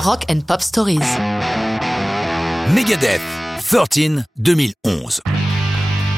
Rock and Pop Stories. Megadeth 13 2011.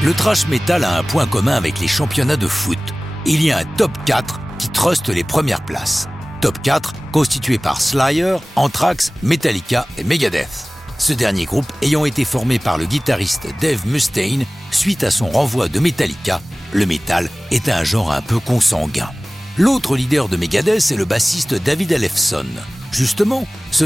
Le trash metal a un point commun avec les championnats de foot. Il y a un top 4 qui truste les premières places. Top 4 constitué par Slayer, Anthrax, Metallica et Megadeth. Ce dernier groupe ayant été formé par le guitariste Dave Mustaine suite à son renvoi de Metallica, le metal est un genre un peu consanguin. L'autre leader de Megadeth est le bassiste David Ellefson. Justement, ce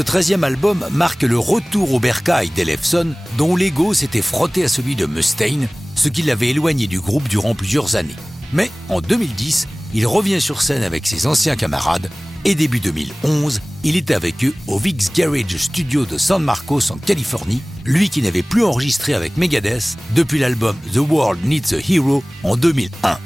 13e album marque le retour au bercail d'Ellefson, dont l'ego s'était frotté à celui de Mustaine, ce qui l'avait éloigné du groupe durant plusieurs années. Mais en 2010, il revient sur scène avec ses anciens camarades et début 2011, il est avec eux au Vix Garage Studio de San Marcos en Californie, lui qui n'avait plus enregistré avec Megadeth depuis l'album The World Needs a Hero en 2001.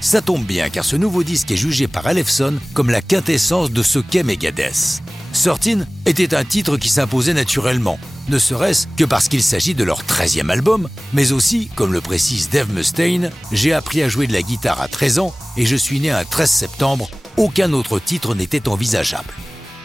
Ça tombe bien car ce nouveau disque est jugé par Alefson comme la quintessence de ce qu'est Megadeth. Sortin était un titre qui s'imposait naturellement, ne serait-ce que parce qu'il s'agit de leur 13e album, mais aussi, comme le précise Dave Mustaine, j'ai appris à jouer de la guitare à 13 ans et je suis né un 13 septembre, aucun autre titre n'était envisageable.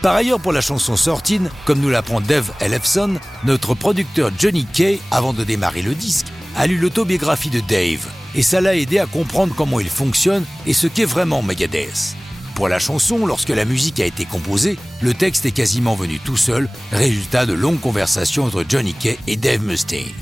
Par ailleurs, pour la chanson Sortin, comme nous l'apprend Dave Ellefson, notre producteur Johnny Kay, avant de démarrer le disque, a lu l'autobiographie de Dave, et ça l'a aidé à comprendre comment il fonctionne et ce qu'est vraiment Megadeth. Pour la chanson, lorsque la musique a été composée, le texte est quasiment venu tout seul, résultat de longues conversations entre Johnny Kay et Dave Mustaine.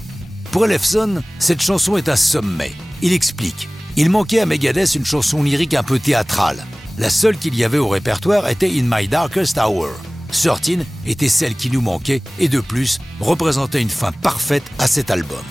Pour Lefson, cette chanson est un sommet. Il explique Il manquait à Megadeth une chanson lyrique un peu théâtrale. La seule qu'il y avait au répertoire était In My Darkest Hour. Certain était celle qui nous manquait et de plus représentait une fin parfaite à cet album.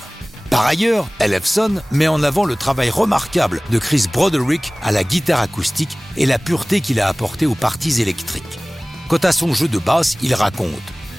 Par ailleurs, Ellefson met en avant le travail remarquable de Chris Broderick à la guitare acoustique et la pureté qu'il a apportée aux parties électriques. Quant à son jeu de basse, il raconte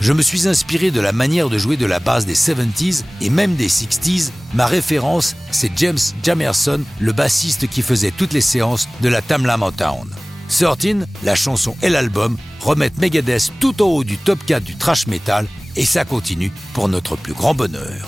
Je me suis inspiré de la manière de jouer de la basse des 70s et même des 60s. Ma référence, c'est James Jamerson, le bassiste qui faisait toutes les séances de la Tamla Motown. Certain, la chanson et l'album remettent Megadeth tout en haut du top 4 du trash metal et ça continue pour notre plus grand bonheur.